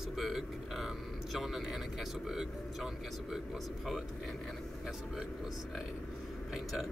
Caselberg, um, John and Anna Caselberg. John Caselberg was a poet, and Anna Caselberg was a painter,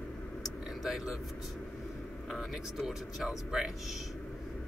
and they lived uh, next door to Charles Brasch,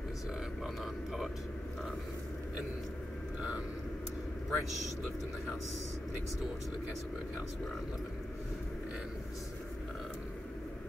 who's a well-known poet. Um, and um, Brasch lived in the house next door to the Caselberg house where I'm living, and um,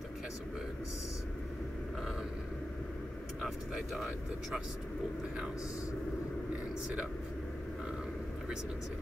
the Caselbergs. Um, after they died, the trust bought the house and set up residency,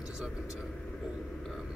which is open to all um,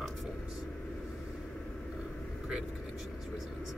art forms. Um, Creative Connections residency.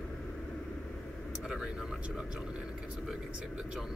I don't really know much about John and Anna Caselberg except that John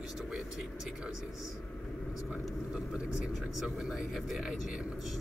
used to wear tea, tea cozies. It's quite a little bit eccentric. So when they have their AGM, which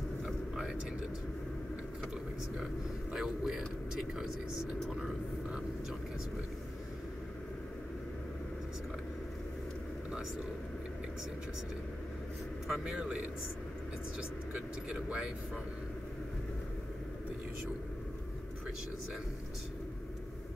I attended a couple of weeks ago, they all wear tea cozies in honour of um, John Caselberg. It's quite a nice little eccentricity. Primarily, it's it's just good to get away from the usual pressures and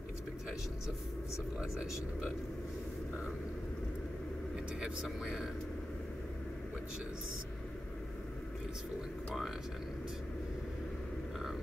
expectations of civilization a bit, um, and to have somewhere which is peaceful and quiet and um,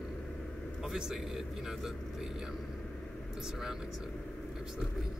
obviously you know the the um, the surroundings are absolutely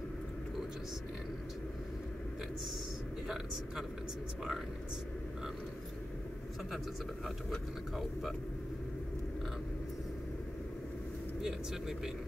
gorgeous and that's yeah it's kind of it's inspiring it's um, sometimes it's a bit hard to work in the cold but um, yeah it's certainly been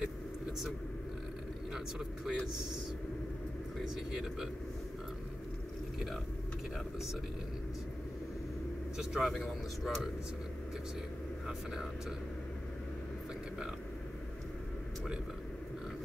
it it's a you know it sort of clears clears your head a bit um, you get out get out of the city and just driving along this road sort of gives you half an hour to think about whatever. Um,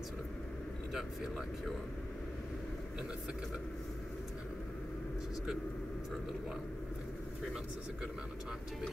sort of, you don't feel like you're in the thick of it, um, which is good for a little while. I think three months is a good amount of time to be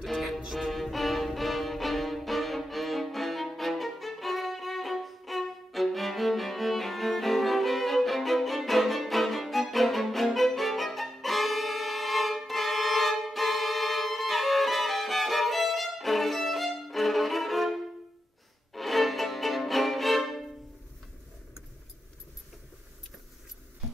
detached.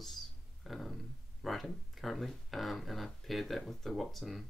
Was um, writing currently, um, and I paired that with the Watson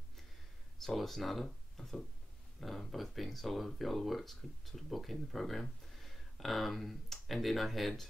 solo sonata. I thought uh, both being solo viola works could sort of bookend the program. Um, and then I had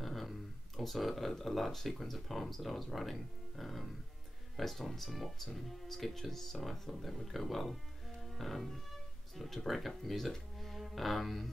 um, also a, a, large sequence of poems that I was writing based on some Watson sketches, so I thought that would go well sort of to break up the music. Um,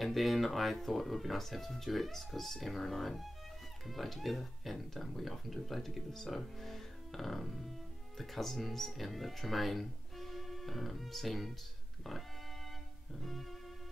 and then I thought it would be nice to have some duets because Emma and I can play together, and um, we often do play together. So um, the cousins and the Tremain um, seemed like um,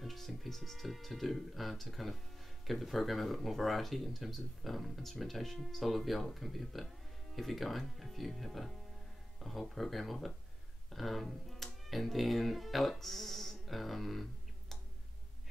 interesting pieces to, to do uh, to kind of give the program a bit more variety in terms of um, instrumentation. Solo viola can be a bit heavy going if you have a, a whole program of it. And then Alex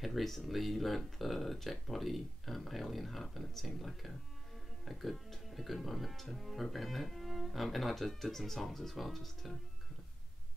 had recently learnt the Jack Body um, Aeolian harp, and it seemed like a, a good a good moment to program that. Um, and I did, did some songs as well, just to kind of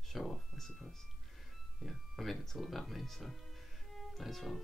show off, I suppose. Yeah, I mean it's all about me, so might as well.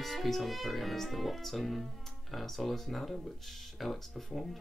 First piece on the program is the Watson uh, Solo Sonata, which Alex performed,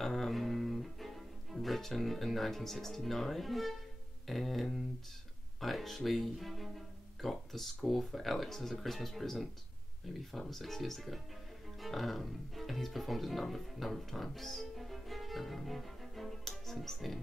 um, written in 1969, and I actually got the score for Alex as a Christmas present maybe five or six years ago, um, and he's performed it a number number of times um, since then.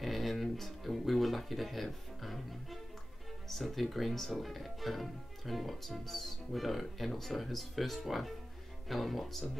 And we were lucky to have um, Cynthia Greensill um, Watson's widow, and also his first wife, Helen Watson,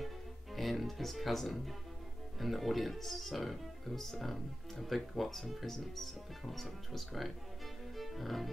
and his cousin in the audience. So it was um, a big Watson presence at the concert, which was great. Um,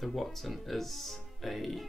the Watson is a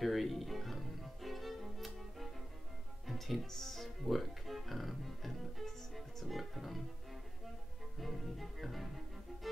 very um, intense work, um, and it's, it's, a work that I'm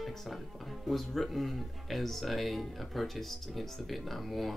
excited by. Was written as a, a protest against the Vietnam War.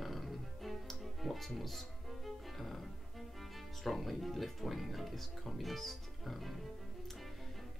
Um, Watson was uh, strongly left wing, I guess, communist, um,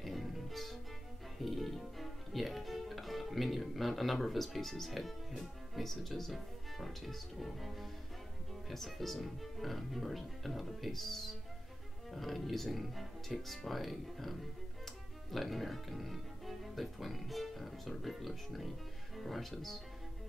and he, yeah, uh, many a number of his pieces had had messages of protest or pacifism. Um, he wrote another piece uh, using text by um, Latin American left wing um, sort of revolutionary writers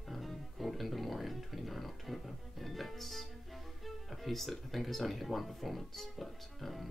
um, called In Memoriam 29 October, and that's a piece that I think has only had one performance, but um,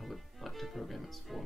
I would like to program it for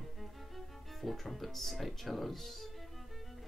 four trumpets, eight cellos,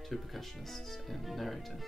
two percussionists, and narrator,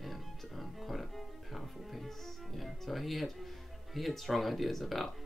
and um, quite a powerful piece. Yeah, so he had he had strong ideas about,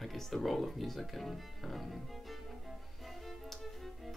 I guess, the role of music and um,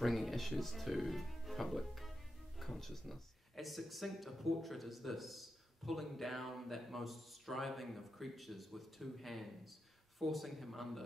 bringing issues to public consciousness. As succinct a portrait as this, pulling down that most striving of creatures with two hands, forcing him under,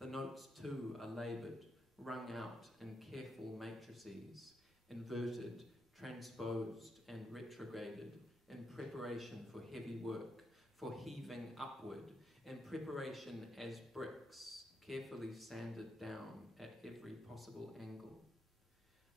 the notes too are laboured, wrung out in careful matrices, inverted, transposed, and retrograded, in preparation for heavy work, for heaving upward, in preparation as bricks, carefully sanded down at every possible angle.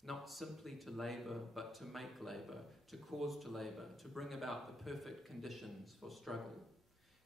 Not simply to labour, but to make labour, to cause to labour, to bring about the perfect conditions for struggle.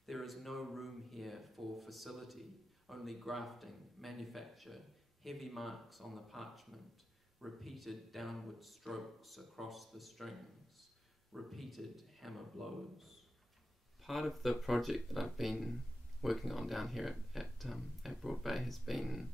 There is no room here for facility, only grafting, manufacture, heavy marks on the parchment, repeated downward strokes across the strings, repeated hammer blows. Part of the project that I've been working on down here at, at, um, at Broad Bay has been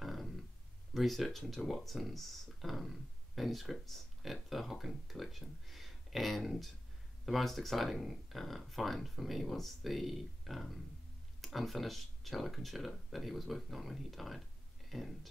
um, research into Watson's um, manuscripts at the Hocken collection. And the most exciting uh, find for me was the um, unfinished cello concerto that he was working on when he died. And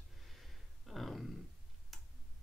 um,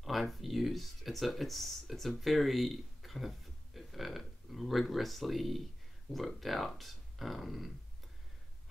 I've used it's a it's it's a very kind of uh, rigorously worked out um,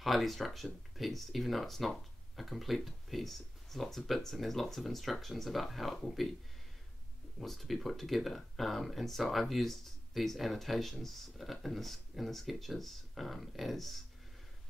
highly structured piece, even though it's not a complete piece. There's lots of bits and there's lots of instructions about how it will be was to be put together. Um, and so I've used these annotations uh, in the in the sketches um, as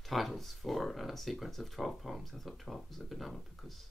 titles for a sequence of 12 poems. I thought 12 was a good number because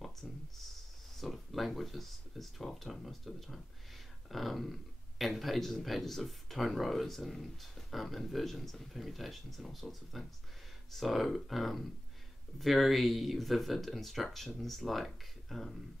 Watson's sort of language is, is 12 tone most of the time. Um, and pages and pages of tone rows and um, inversions and permutations and all sorts of things. So um, very vivid instructions like um,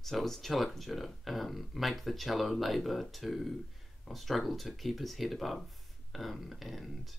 so it was cello concerto. Um, make the cello labour to or struggle to keep his head above, um, and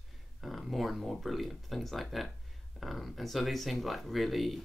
uh, more and more brilliant things like that. Um, and so these seemed like really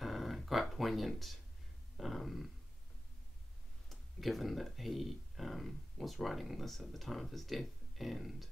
uh, quite poignant, given that he was writing this at the time of his death, and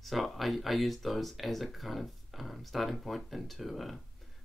so I, I used those as a kind of um, starting point into a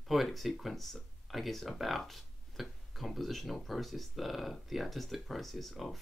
poetic sequence, I guess, about the compositional process, the, the artistic process of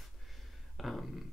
um,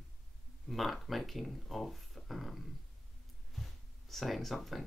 mark making, of um, saying something.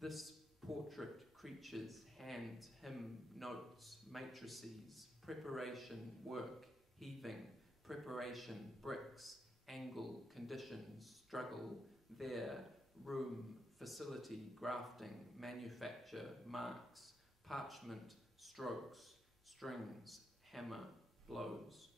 This portrait creatures hand him notes, matrices, preparation, work, heaving, preparation, bricks, angle, conditions, struggle, there, room, facility, grafting, manufacture, marks, parchment, strokes, strings, hammer, blows.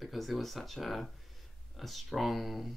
Because there was such a, a strong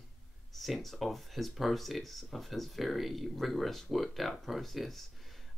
sense of his process, of his very rigorous, worked out process,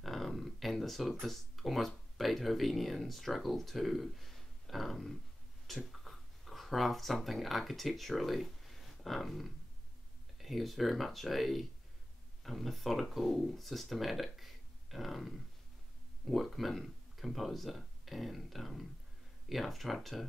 um, and the sort of this almost Beethovenian struggle to um, to craft something architecturally. Um, he was very much a a methodical, systematic um, workman composer, and um, yeah, I've tried to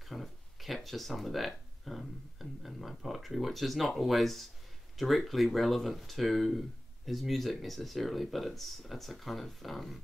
kind of capture some of that um, in, in, my poetry, which is not always directly relevant to his music necessarily, but it's it's a kind of um,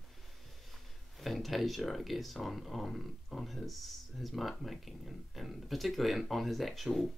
fantasia, I guess, on on on his his mark making, and and particularly on his actual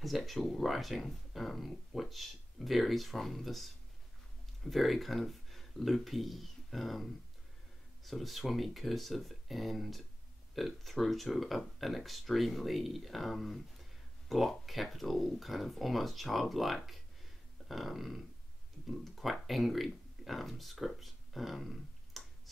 his actual writing, um, which varies from this very kind of loopy, um, sort of swimmy cursive and it through to a, an extremely um, block capital kind of almost childlike um, quite angry um, script. Um,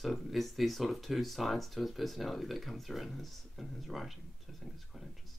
so there's these sort of two sides to his personality that come through in his in his writing which I think is quite interesting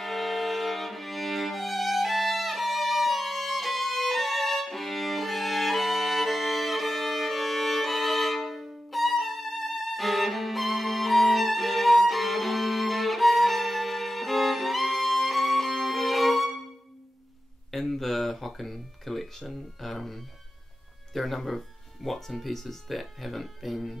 there are a number of Watson pieces that haven't been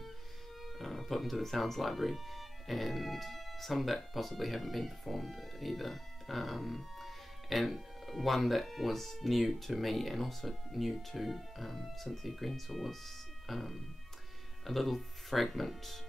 uh, put into the SOUNZ library, and some that possibly haven't been performed either. Um, and one that was new to me and also new to um, Cynthia Greensill was um, a little fragment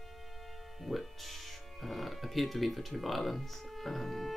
which uh, appeared to be for two violins, um,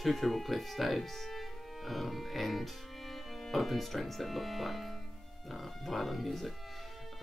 two treble clef staves um, and open strings that looked like uh, violin music.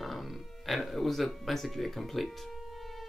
Um, and it was a, basically a complete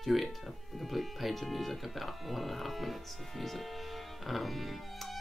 duet, a complete page of music, about one and a half minutes of music. Um,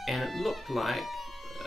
and it looked like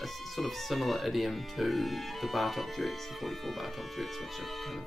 a sort of similar idiom to the Bartok duets, the 44 Bartok duets, which are kind of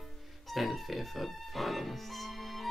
standard fare for violinists.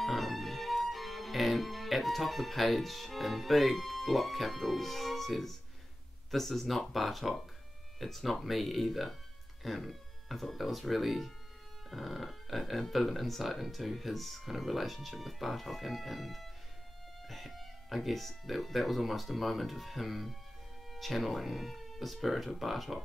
Um, and at the top of the page, in big block capitals, says this is not Bartok, it's not me either. And I thought that was really uh, a, a, bit of an insight into his kind of relationship with Bartok, and, and I guess that, that was almost a moment of him channeling the spirit of Bartok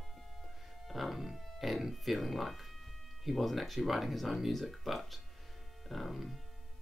um, and feeling like he wasn't actually writing his own music, but um,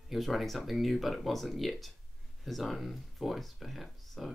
he was writing something new, but it wasn't yet his own voice, perhaps. So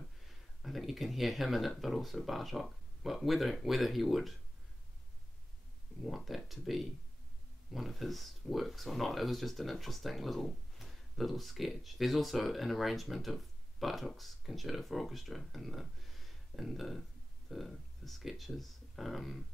I think you can hear him in it, but also Bartok. But whether whether he would want that to be one of his works or not, it was just an interesting little little sketch. There's also an arrangement of Bartok's Concerto for Orchestra in the in the the, the sketches. Um,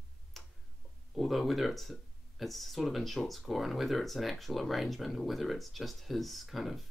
although whether it's it's sort of in short score and whether it's an actual arrangement or whether it's just his kind of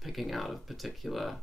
picking out of particular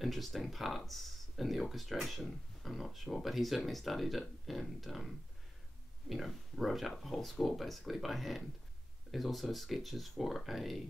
interesting parts in the orchestration. I'm not sure, but he certainly studied it and um, you know wrote out the whole score basically by hand. There's also sketches for a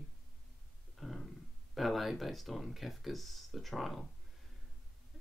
um, ballet based on Kafka's The Trial,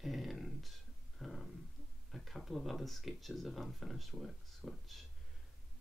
and um, a couple of other sketches of unfinished works, which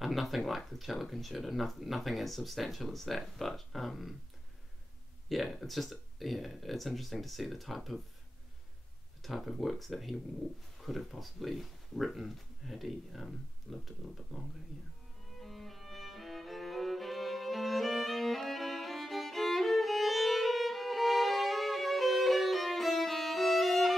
are nothing like the cello concerto, nothing, nothing as substantial as that. But um, yeah, it's just yeah, it's interesting to see the type of the type of works that he w- could have possibly written had he um, lived a little bit longer. Yeah.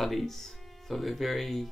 Studies, so they're very,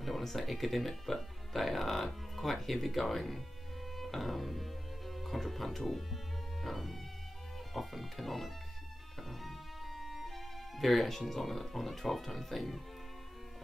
I don't want to say academic, but they are quite heavy going, um, contrapuntal, um, often canonic um, variations on a, on a 12 tone theme.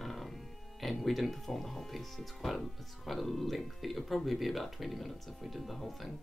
Um, and we didn't perform the whole piece. It's quite a, it's quite a lengthy. It'll probably be about 20 minutes if we did the whole thing.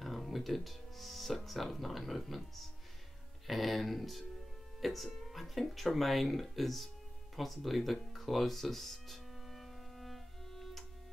Um, we did six out of nine movements and it's I think Tremain is possibly the closest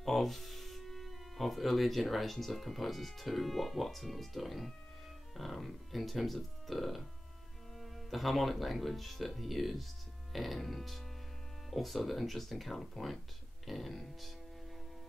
of of earlier generations of composers to what Watson was doing um, in terms of the the harmonic language that he used and also the interesting counterpoint and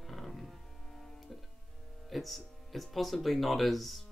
um, it's it's possibly not as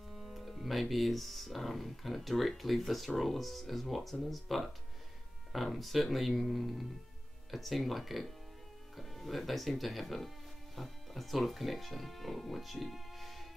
maybe as um, kind of directly visceral as, as Watson is, but um, certainly mm, it seemed like they seemed to have a, a, a, sort of connection, which you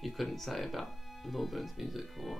you couldn't say about Lilburn's music or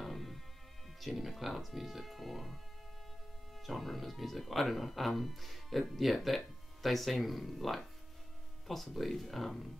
um, Jenny McLeod's music or John his music. I don't know. Um, it, yeah, that they seem like possibly um,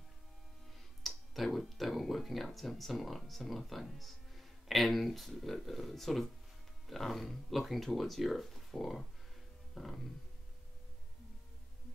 they would they were working out similar similar things, and uh, sort of um, looking towards Europe for um,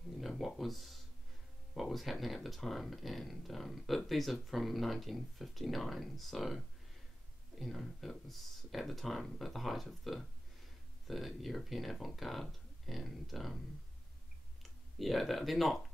you know what was what was happening at the time, and um, but these are from 1959, so you know it was at the time at the height of the the European avant-garde, and um, yeah, they're, they're not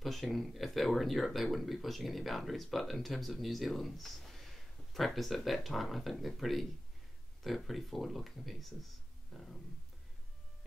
pushing. If they were in Europe, they wouldn't be pushing any boundaries. But in terms of New Zealand's practice at that time, I think they're pretty they're pretty forward-looking pieces, um,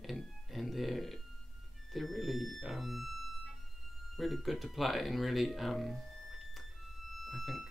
and and they're they're really um, really good to play and really um, I think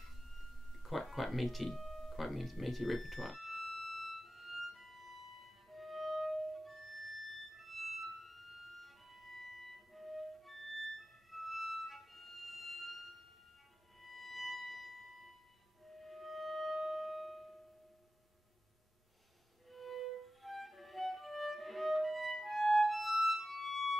quite quite meaty quite meaty, meaty repertoire.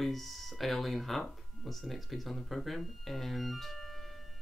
Jack Body's Aeolian Harp was the next piece on the program, and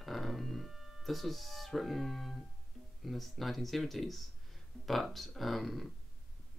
um, this was written in the 1970s, but um,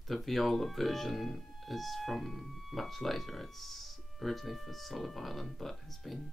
the viola version is from much later. It's originally for solo violin, but has been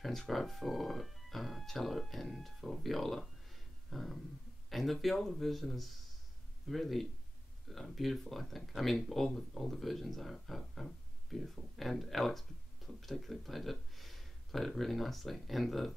transcribed for uh, cello and for viola. Um, and the viola version is really uh, beautiful. I think. I mean, all the all the versions are, are, are beautiful, and Alex particularly played it played it really nicely, and the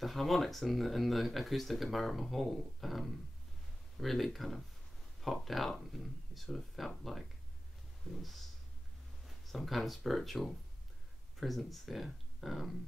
the harmonics and the, and the acoustic of Marama Hall um, really kind of popped out, and you sort of felt like there was some kind of spiritual presence there. Um,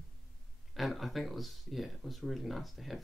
and I think it was yeah, it was really nice to have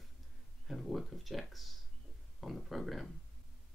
have a work of Jack's on the program.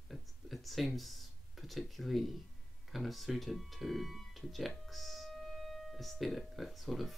It it seems particularly kind of suited to to Jack's aesthetic, that sort of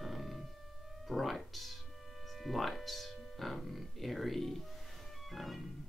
um, bright, light, um, airy, um,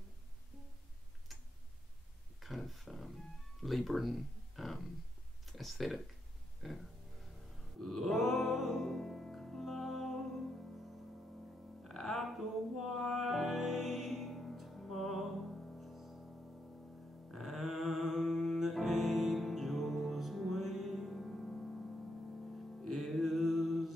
kind of um, Libran um, aesthetic.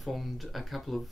Performed a couple of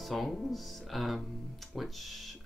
songs, um, which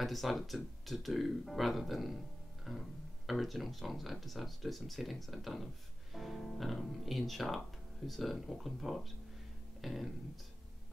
I decided to, to do rather than um, original songs. I decided to do some settings I'd done of um, Iain Sharp, who's an Auckland poet, and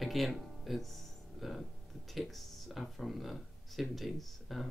again, it's the the texts are from the 70s, um,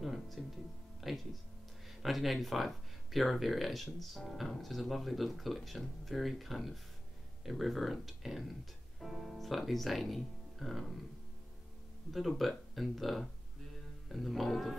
no, 70s, 80s, 1985, Pierrot Variations, um, which is a lovely little collection, very kind of irreverent and slightly zany, a um, little bit in the in the mold of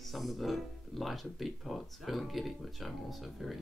some of the lighter beat poets, Ferlinghetti, which I'm also very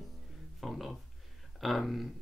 fond of. Um,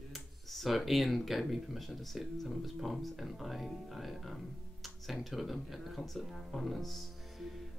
so Iain gave me permission to set some of his poems, and I, I um, sang two of them at the concert. One is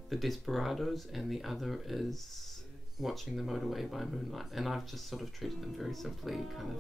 The Desperados, and the other is Watching the Motorway by Moonlight. And I've just sort of treated them very simply, kind of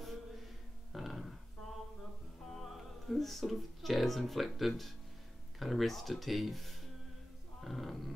uh, sort of jazz inflected, kind of recitative, um,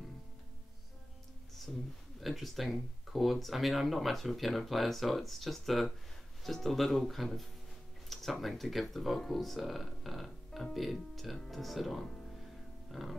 some interesting chords. I mean, I'm not much of a piano player, so it's just a just a little kind of something to give the vocals a, a, a bed to, to sit on. Um,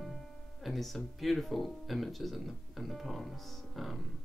and there's some beautiful images in the in the poems. Um,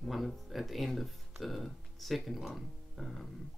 one of at the end of the second one, um,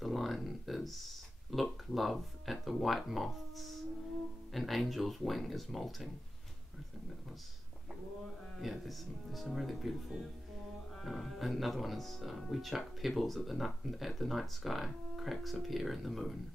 the line is "Look, love, at the white moths, an angel's wing is molting." I think that was yeah. There's some there's some really beautiful um, another one is uh, we chuck pebbles at the night at the night sky, cracks appear in the moon.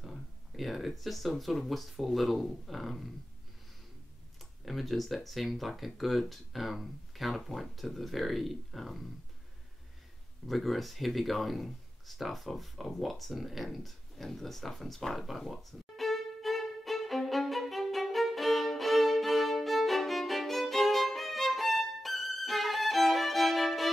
So yeah, it's just some sort of wistful little um, images that seemed like a good um, counterpoint to the very um, rigorous, heavy-going stuff of, of Watson and and the stuff inspired by Watson.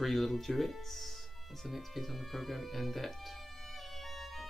Three Little Duets was the next piece on the program, and that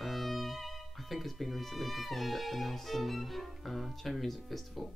um, I think has been recently performed at the Nelson uh, Chamber Music Festival.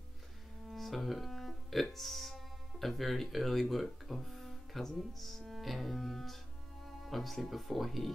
So it's a very early work of Cousins, and obviously before he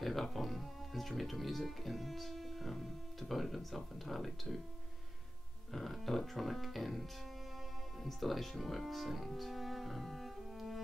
gave up on instrumental music and um, devoted himself entirely to uh, electronic and installation works and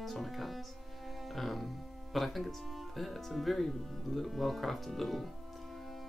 sonic arts. Um, but I think it's it's a very well crafted little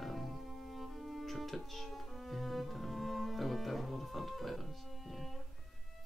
um, triptych, and um, they were they were a lot of fun to play those. Yeah,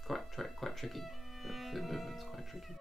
quite tri- quite tricky. The, the movement's quite tricky.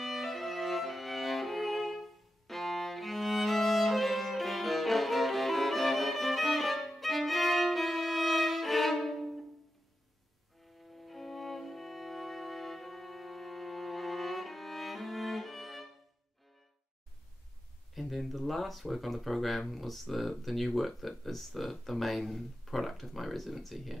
The last work on the program was the, the new work that is the, the main product of my residency here.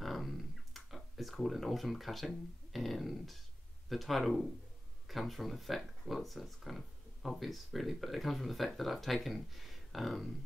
Um, it's called An Autumn Cutting, and the title comes from the fact, well, it's, it's kind of obvious really, but it comes from the fact that I've taken um,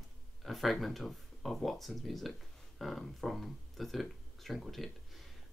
a fragment of, of Watson's music um, from the third string quartet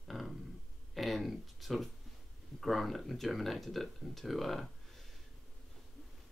um, and sort of grown it and germinated it into a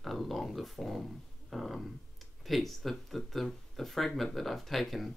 a longer form um, piece. The, the, the, the fragment that I've taken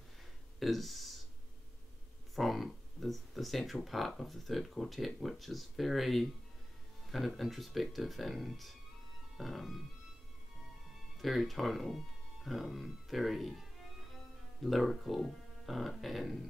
is from the, the central part of the third quartet, which is very kind of introspective and um, very tonal, um, very lyrical, uh, and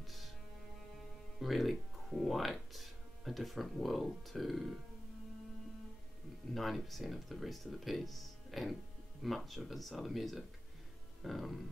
really quite a different world to 90% of the rest of the piece and much of his other music. Um,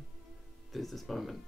there's this moment,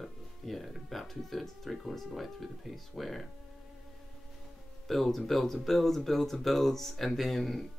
uh, yeah, about two thirds, three quarters of the way through the piece where builds and builds and builds and builds and builds, and then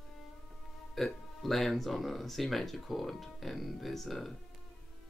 it lands on a C major chord, and there's a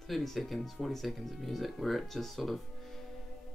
30 seconds, 40 seconds of music where it just sort of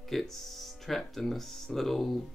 gets trapped in this little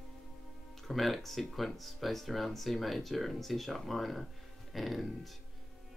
chromatic sequence based around C major and C sharp minor, and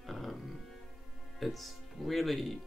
um, it's really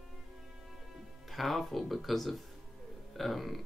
powerful because of um,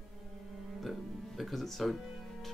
the, because it's so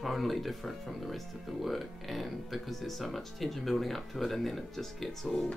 tonally different from the rest of the work, and because there's so much tension building up to it, and then it just gets all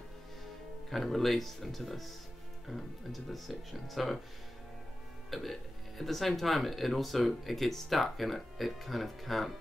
kind of released into this um, into this section. So at the same time, it, it also it gets stuck, and it, it kind of can't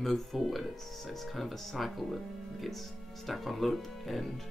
move forward. It's it's kind of a cycle that gets stuck on loop and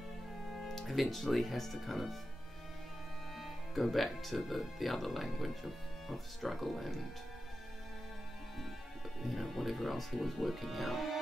eventually has to kind of go back to the, the other language of, of struggle and you know whatever else he was working out.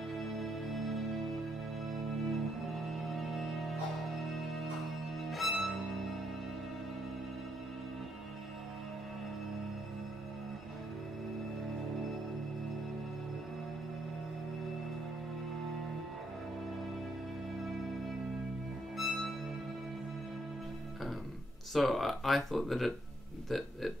So I, I thought that it that it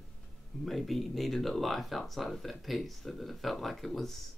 maybe needed a life outside of that piece. That, that it felt like it was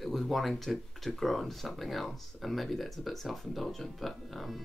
it was wanting to, to grow into something else, and maybe that's a bit self indulgent, but um,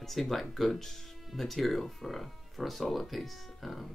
it seemed like good material for a for a solo piece. Um,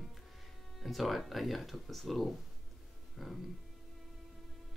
and so I, I, yeah I took this little um,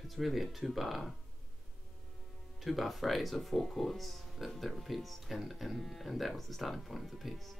it's really a two bar two bar phrase of four chords that, that repeats and, and, and that was the starting point of the piece.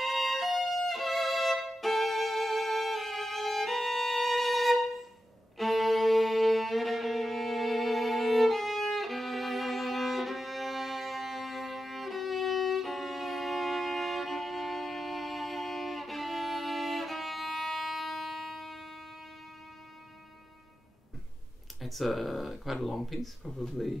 It's a quite a long piece, probably.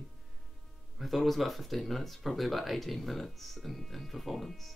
I thought it was about 15 minutes, probably about 18 minutes in, in performance.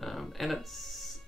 Um, and it's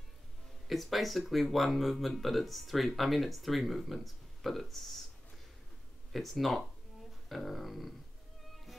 it's basically one movement, but it's three. I mean, it's three movements, but it's it's not. Um,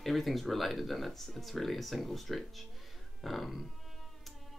everything's related, and it's it's really a single stretch. Um,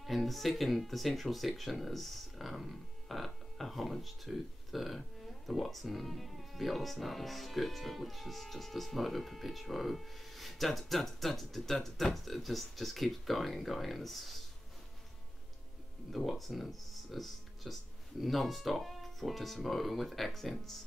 and the second, the central section is um, a, a homage to the the Watson viola sonata scherzo, which is just this moto perpetuo. Just just keeps going and going, and this the Watson is is just non-stop fortissimo with accents.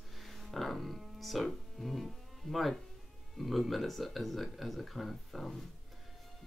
Um, so my movement is a, is a, is a kind of um,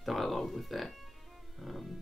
dialogue with that. Um,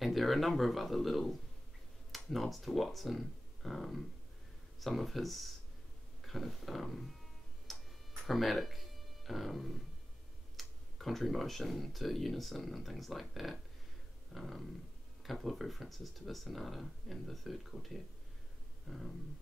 and there are a number of other little nods to Watson. Um, some of his kind of um, chromatic um, motion to unison and things like that. Um, a couple of references to the sonata and the third quartet. Um,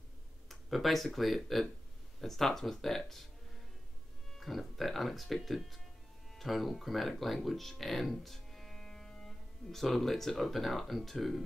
but basically, it, it, it starts with that kind of that unexpected tonal chromatic language and sort of lets it open out into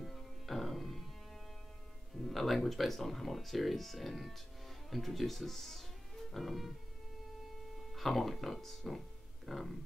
um, a language based on harmonic series and introduces um, harmonic notes, um,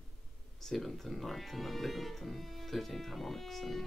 seventh and ninth and eleventh and thirteenth harmonics, and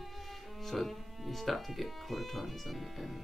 so you start to get quarter tones and, and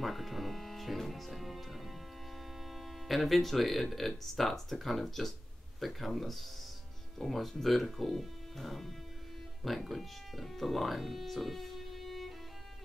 microtonal tunings, and um, and eventually it, it starts to kind of just become this almost vertical um, language. The, the line sort of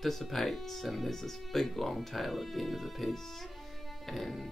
dissipates, and there's this big long tail at the end of the piece and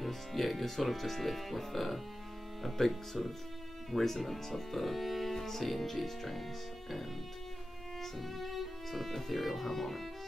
you're, yeah, you're sort of just left with a, a big sort of resonance of the C and G strings and some sort of ethereal harmonics.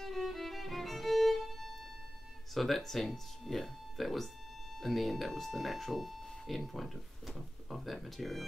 Um, so that seems, yeah, that was, in the end, that was the natural end point of, of, of that material.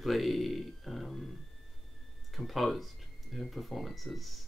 Incredibly um, composed. Her performance is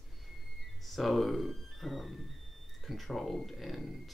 so um, controlled and,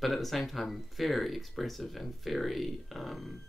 but at the same time, very expressive and very um,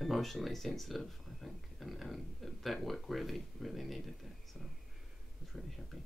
emotionally sensitive. I think, and, and that work really, really needed that. So I was really happy.